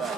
Je suis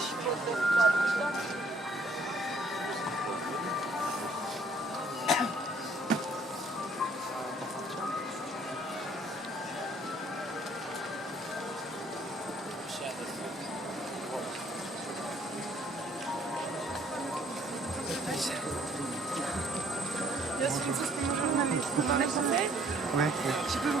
franciscaine journaliste. Vous parlez français Ouais, Je peux vous.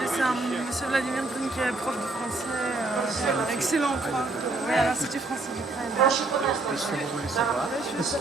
Mais c'est un monsieur Vladimir Brun qui est prof de français, euh, excellent prof oui, à l'Institut français d'Ukraine. Прошу понести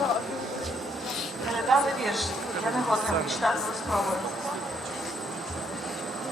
Передали вірш. Я не годна читати спробую.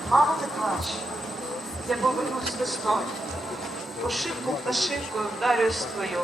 Мамо, не плач. Я повернусь весною. Пошивку пташинкою вдарюсь твою.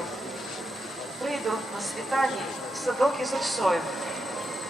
Прийду на світанні в садок із росою.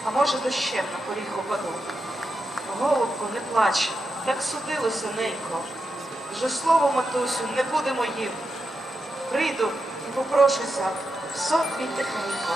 А може дощем на поріг упаду. Голубко, не плач, так судилося ненько. Вже слово, матусю, не буде моїм. Прийду і попрошуся в сон твій тихенько.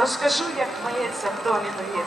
Розкажу, як мається в домі нові.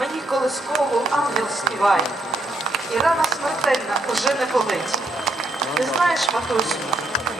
Мені колискову ангел співає, і рана смертельна уже не болить. Ти знаєш, матусю,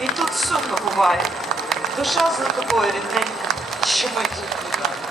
і тут сумно буває. Душа за тобою рідненька щемить.